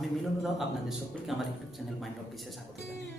আমি মিলন আপনাদের সকলকে আমার ইউটিউব চ্যানেল মাইন্ড অফ বিশেষ স্বাগত জানাই।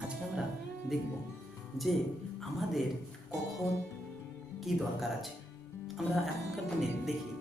আজকে আমরা দেখব যে আমাদের কখন কি দরকার আছে। আমরা এখনকার দিনে দেখি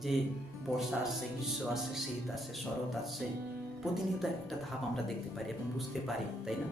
যে বর্ষা আসছে, গ্রীষ্ম আসছে, শীত আসছে, শরৎ আসছে, প্রতিনিয়ত একটা ধাপ আমরা দেখতে পারি এবং বুঝতে পারি, তাই না?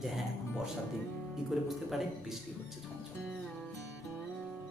যে হ্যাঁ এখন বর্ষার দিন, কি করে বুঝতে পারি? বৃষ্টি হচ্ছে, ঝমঝম।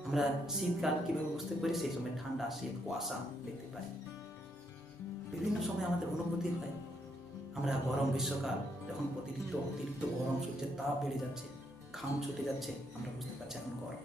আমরা শীতকাল কীভাবে বুঝতে পারি? সেই সময় ঠান্ডা, শীত, কুয়াশা দেখতে পাই বিভিন্ন সময় আমাদের অনুভূতি হয়। আমরা গরম গ্রীষ্মকাল, যখন অতিরিক্ত অতিরিক্ত গরম সূর্যের তাপ বেড়ে যাচ্ছে, ঘাম ছুটে যাচ্ছে, আমরা বুঝতে পারছি এখন গরম।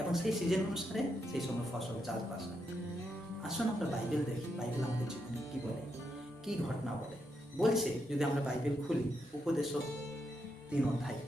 এবং সেই সিজন অনুসারে সেই সময় ফসল, চাষবাস হয়। আসুন আমরা বাইবেল দেখি। বাইবেল আমাদের জীবনে কি বলে? কি ঘটনা বলে? বলছে, যদি আমরা বাইবেল খুলি, উপদেশ তিন অধ্যায়,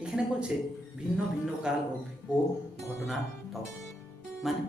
এখানে বলছে, ভিন্ন ভিন্ন কাল ও ঘটনা তত্ত্ব। মানে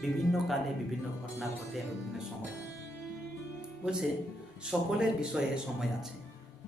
বিভিন্ন কালে বিভিন্ন ঘটনা ঘটে বিভিন্ন সময়। বলছে, সকলের বিষয়ে সময় আছে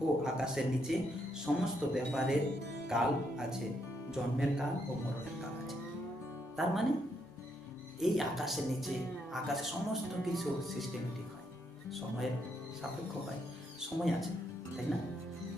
ও আকাশের নিচে সমস্ত ব্যাপারের কাল আছে, জন্মের কাল ও মরণের কাল আছে। তার মানে এই আকাশের নিচে আকাশে সমস্ত কিছু সিস্টেমেটিক হয়। সময়ের সাপেক্ষ হয়, সময় আছে, তাই না?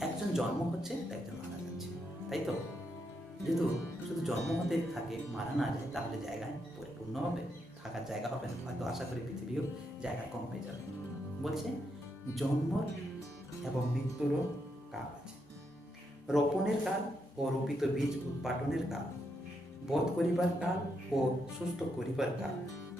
একজন জন্ম হচ্ছে একজন মারা যাচ্ছে, তাই তো? যেহেতু শুধু জন্ম হতে থাকে, মারা না যায়, তাহলে জায়গায় পরিপূর্ণ হবে, থাকার জায়গা হবে না। হয়তো আশা করি পৃথিবীও জায়গা কম হয়ে যাবে। বলছে, জন্ম এবং মৃত্যুরও কাল আছে। রোপণের কাল ও রোপিত বীজ উৎপাদনের কাল, বধ করিবার কাল ও সুস্থ করিবার কাল,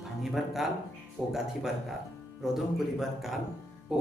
ভাঙিবার কাল ও গাঁথিবার কাল, রোদন করিবার কাল ও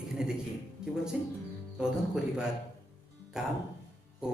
এখানে দেখি, কি বলছে? রোদন করিবার কাল ও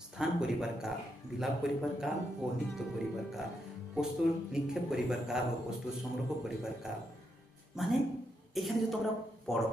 স্থান করিবার কাল, বিলাপ করিবার কাল ও নৃত্য করিবার কাল, বস্তুর নিক্ষেপ করিবার কাল ও বস্তুর সংগ্রহ করিবার কাল মানে এখানে যে তোমরা পড়ো,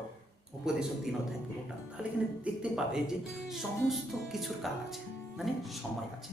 উপদেশ তিন অধ্যায় পুরোটা, তাহলে এখানে দেখতে পাবে যে সমস্ত কিছুর কাল আছে মানে সময় আছে।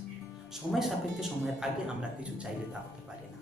সময় সাপেক্ষে সময়ের আগে আমরা কিছু চাইলে তা হতে পারি না।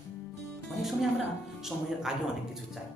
অনেক সময় আমরা সময়ের আগে অনেক কিছু চাই,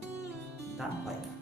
তা হয় না।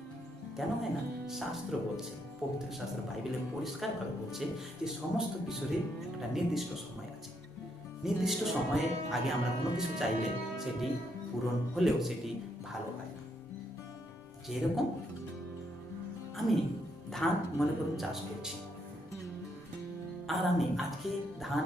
কেন হয় না? শাস্ত্র বলছে, পবিত্র শাস্ত্র বাইবেলে পরিষ্কারভাবে বলছে যে সমস্ত কিছুরই একটা নির্দিষ্ট সময় আছে। নির্দিষ্ট সময়ে আগে আমরা কোনো কিছু চাইলে সেটি পূরণ হলেও সেটি ভালো হয়। যেরকম আমি ধান মনে করুন চাষ করছি। আর আমি আজকে ধান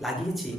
লাগিয়েছি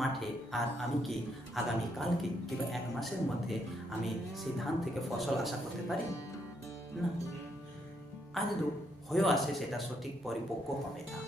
মাঠে, আর আমি কি আগামী কালকে কিংবা এক মাসের মধ্যে আমি সেই ধান থেকে ফসল আশা করতে পারি? না। আজ তো হয়েও আসে সেটা সঠিক পরিপক্ক হবে না।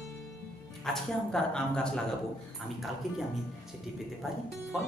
আজকে আম আম গাছ লাগাবো, আমি কালকে কি আমি সেটি পেতে পারি ফল?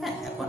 হ্যাঁ এখন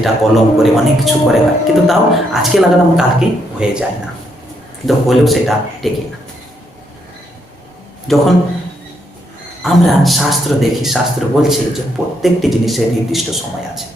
এটা কলম করে অনেক কিছু করে হয়। কিন্তু তাও আজকে লাগালাম কালকে হয়ে যায় না। কিন্তু হলেও সেটা টেকে না। যখন আমরা শাস্ত্র দেখি, শাস্ত্র বলছে যে প্রত্যেকটি জিনিসের নির্দিষ্ট সময় আছে।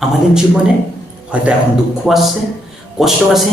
আমাদের জীবনে হয়তো এখন দুঃখ আসছে, কষ্ট আসে,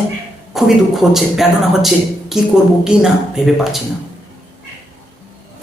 খুবই দুঃখ হচ্ছে, বেদনা হচ্ছে, কি করব, কি না, ভেবে পাচ্ছি না।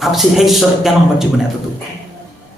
ভাবছি, হে ঈশ্বর, কেন আমার জীবনে এত দুঃখ?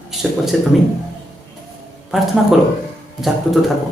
ঈশ্বর বলছে, তুমি প্রার্থনা করো জাগ্রত থাকো।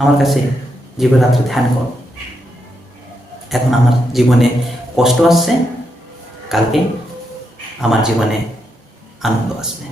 আমার কাছে জীবরাত্রে ধ্যান করো। এখন আমার জীবনে কষ্ট আসছে, কালকে আমার জীবনে আনন্দ আসবে।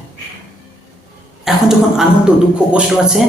এখন যখন আনন্দ, দুঃখ, কষ্ট আছে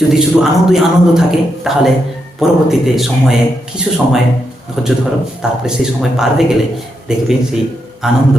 যদি শুধু আনন্দই আনন্দ থাকে, তাহলে পরবর্তীতে সময়ে, কিছু সময় ধৈর্য ধরো, তারপরে সেই সময় পার হয়ে গেলে দেখবে সেই আনন্দ,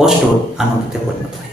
কষ্ট আনন্দতে পরিণত হয়েছে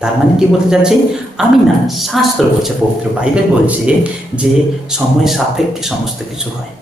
তার মানে কি বলতে চাচ্ছি? আমি না, শাস্ত্র বলছে, পবিত্র বাইবেল বলছে যে সময় সাপেক্ষে সমস্ত কিছু হয়।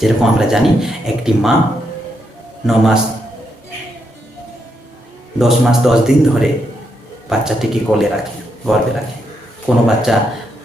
যেরকম আমরা জানি, একটি মা ন মাস, দশ মাস, দশ দিন ধরে বাচ্চাটিকে কোলে রাখে, গর্ভে রাখে। কোনো বাচ্চা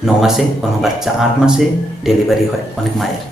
ন মাসে, কোনো বাচ্চা আট মাসে ডেলিভারি হয়, অনেক মায়ের।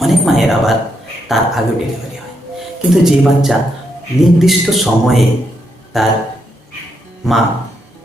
অনেক মায়ের আবার তার আগেও ডেলিভারি হয়। কিন্তু যে বাচ্চা নির্দিষ্ট সময়ে তার মা,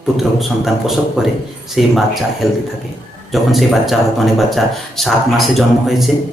পুত্র, সন্তান প্রসব করে, সেই বাচ্চা হেলদি থাকে। যখন সেই বাচ্চা হয়তো অনেক বাচ্চা সাত মাসে জন্ম হয়েছে,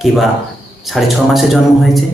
কিংবা সাড়ে ছ মাসে জন্ম হয়েছে,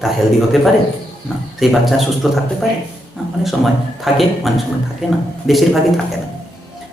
তা হেলদি হতে পারে? না। সেই বাচ্চা সুস্থ থাকতে পারে? না, অনেক সময় থাকে, অনেক সময় থাকে না, বেশিরভাগই থাকে না।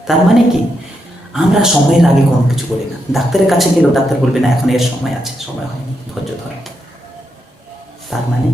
তার মানে কি? আমরা সময়ের আগে কোনো কিছু বলি না। ডাক্তারের কাছে গেলেও ডাক্তার বলবে, না, এখন এর সময় আছে, সময় হয়নি, ধৈর্য ধরো। তার মানে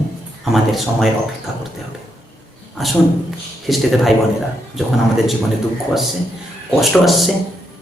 আমাদের সময়ের অপেক্ষা করতে হবে। আসুন খ্রিস্টিতে ভাই বোনেরা, যখন আমাদের জীবনে দুঃখ আসছে, কষ্ট আসছে,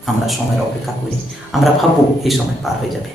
আমরা সময়ের অপেক্ষা করি। আমরা ভাববো এই সময় পার হয়ে যাবে।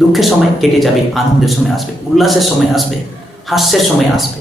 দুঃখের সময় কেটে যাবে, আনন্দের সময় আসবে, উল্লাসের সময় আসবে, হাস্যের সময় আসবে।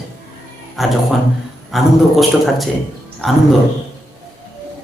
আর যখন আনন্দ কষ্ট থাকছে, আনন্দ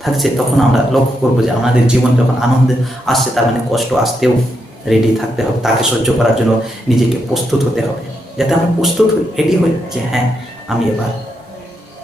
থাকছে, তখন আমরা লক্ষ্য করব যে আমাদের জীবন যখন আনন্দে আসছে, তার মানে কষ্ট আসতেও রেডি থাকতে হবে। তাকে সহ্য করার জন্য নিজেকে প্রস্তুত হতে হবে। যাতে আমরা প্রস্তুত হই রেডি হই যে হ্যাঁ আমি এবার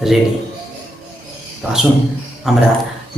রেডি আসুন, আমরা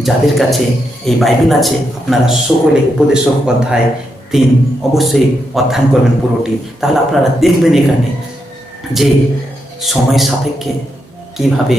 যাদের কাছে এই বাইবেল আছে, আপনারা সকলে উপদেশক অধ্যায় তিন অবশ্যই অধ্যয়ন করবেন পুরোটি। তাহলে আপনারা দেখবেন এখানে যে সময় সাপেক্ষে কীভাবে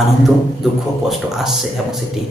আনন্দ, দুঃখ, কষ্ট আসছে এবং সেটি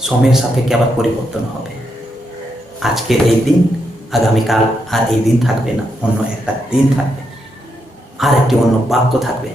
সময়ের সাপেক্ষে আবার পরিবর্তন হবে। আজকের এই দিন, আগামীকাল আর এই দিন থাকবে না, অন্য একটা দিন থাকবে। আর একটি অন্য বাক্য থাকবে।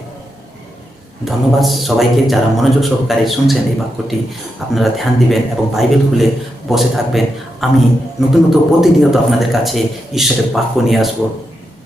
ধন্যবাদ সবাইকে যারা মনোযোগ সহকারে শুনছেন এই বাক্যটি। আপনারা ধ্যান দিবেন এবং বাইবেল খুলে বসে থাকবেন। আমি নতুন নতুন প্রতিনিয়ত আপনাদের কাছে ঈশ্বরের বাক্য নিয়ে আসব।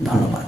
ধন্যবাদ।